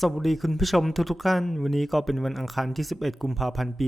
สวัสดีคุณผู้ชมทุกๆท่าน วันนี้ก็เป็นวันอังคารที่ 11 กุมภาพันธ์ ปี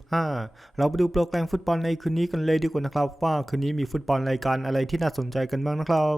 2025 เราไปดูโปรแกรมฟุตบอลในคืนนี้กันเลยดีกว่านะครับ ว่าคืนนี้มีฟุตบอลรายการอะไรที่น่าสนใจกันบ้างนะครับ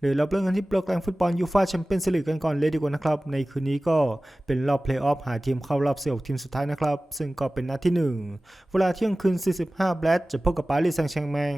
เดี๋ยวเราเริ่มกันที่โปรแกรมฟุตบอลยูฟ่าแชมเปี้ยนส์ลีกกันก่อนเลยดีกว่านะครับ ในคืนนี้ก็เป็นรอบเพลย์ออฟหาทีมเข้ารอบ16ทีมสุดท้ายนะครับ ซึ่งก็เป็นนัดที่ 1 เวลาเที่ยงคืน 45 แบลดจะพบกับปารีสแซงต์แชร์แมง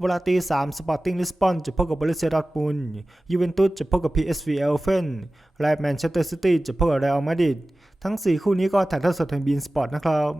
เวลาตี3สปอร์ติ้งลิสบอนจะพบกับบริเซียดอร์ทมุนยูเวนตุสจะพบกับ PSV เอลเฟน และแมนเชสเตอร์ซิตี้จะพบกับเรอัลมาดริดทั้ง 4 คู่นี้ก็ถ่ายทอดสดทางบีนสปอร์ตนะครับ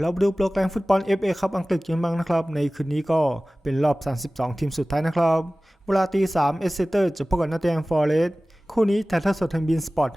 เราไปดูโปรแกรมฟุตบอล FA ครับอังกฤษกันบ้างนะครับ ในคืนนี้ก็เป็นรอบ 32 ทีมสุดท้ายนะครับเวลาตี3เอสเซเตอร์จะพบกับนอตติงฟอร์เรสต์คู่นี้ถ่ายทอดสดทางบีนสปอร์ต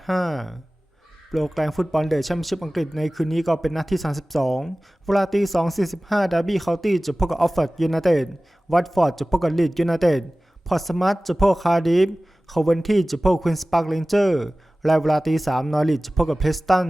5โปรแกรมฟุตบอลเดอะแชมเปี้ยนชิพอังกฤษในคืนนี้ก็เป็นนัดที่ 32 เวลาตี 2 45ดาร์บี้เคาน์ตี้จะพบกับออฟฟอร์ดยูไนเต็ด วัตฟอร์ดจะพบกับลีดยูไนเต็ด พอร์ตสมัตจะพบกับคาร์ดิฟ คาเวนที่จะพบควีนสปาร์คเรนเจอร์และเวลาตี3นอริทจะพบกับเพลสตัน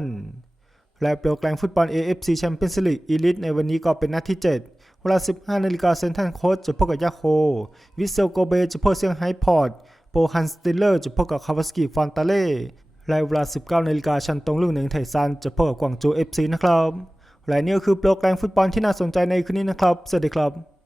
และโปรแกรมฟุตบอล AFC Champions League Elite ในวันนี้ก็เป็นนัดที่ 7 เวลา 15นาฬิกาเซนทันโคสจะพบกับยาโค วิเซลโกเบจะพบเซียงไฮพอร์ต โปฮันสติลเลอร์จะพบกับคาวาสกิฟอนตาเล่ และเวลา 19นาฬิกาชันตงลุ่งหนึ่งไทซันจะพบกับกวางโจว FC นะครับ และนี่ก็คือโปรแกรมฟุตบอลที่น่าสนใจในคืนนี้นะครับ สวัสดีครับ